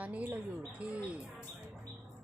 อนนี้เราอยู่ที่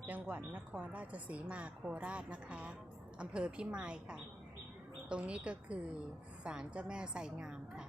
จังหวัดนครราชสีมาโคราชนะคะอำเภอพิมายค่ะ ตรงนี้ก็คือศาลเจ้าแม่ไสงามค่ะ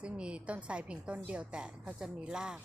ซึ่งมีต้นไทรเพียงต้นเดียวแต่เขาจะมีราก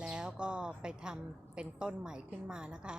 แล้วก็ไปทำเป็นต้นใหม่ขึ้นมานะคะ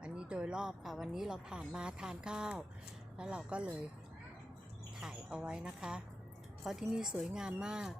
อันนี้โดยรอบค่ะ วันนี้เราผ่านมาทานข้าว แล้วเราก็เลยถ่ายเอาไว้นะคะ เพราะที่นี่สวยงามมาก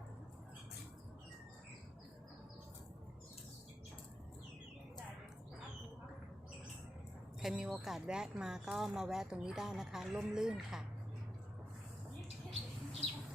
ใครมีโอกาสแวะมาก็มาแวะตรงนี้ได้นะคะร่มรื่นค่ะ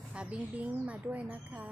พาบิงบิงมาด้วยนะคะ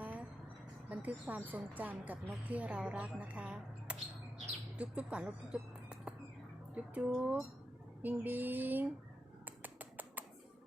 บันทึกความทรงจำกับนกที่เรารักนะคะ จุ๊บจุ๊บก่อนลูกจุ๊บจุ๊บจุ๊บบิงบิง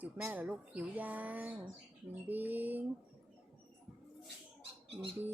จุ๊บแม่เหรอลูกหิวยังบิงบิงบิงบิง